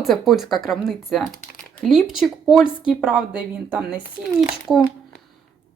Ну, це польська крамниця. Хлібчик польський, правда, він там насіннячко.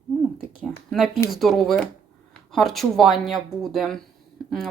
Ну, таке напівздорове харчування буде.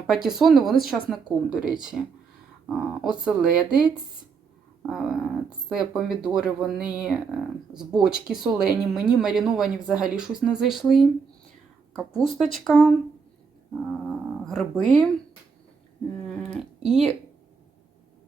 Патісони, вони з часником, до речі. Оселедець. Це помідори, вони е, з бочки солені. Мені мариновані взагалі щось не зайшли. Капусточка, гриби.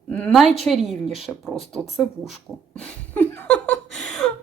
Найчарівніше просто це вушко.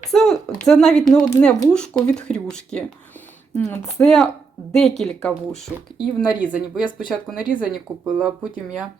Це, це навіть не одне вушко від хрюшки. Це декілька вушок і в нарізані. Бо я спочатку нарізані купила, а потім я,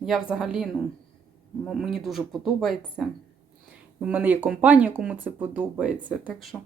я взагалі, ну, мені дуже подобається. У мене є компанія, кому це подобається. Так що,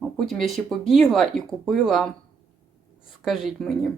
а потім я ще побігла і купила, скажіть мені,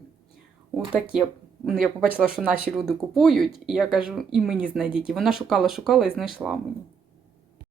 отаке. Я побачила, що наші люди купують, і я кажу, і мені знайдіть. І вона шукала, шукала і знайшла мені.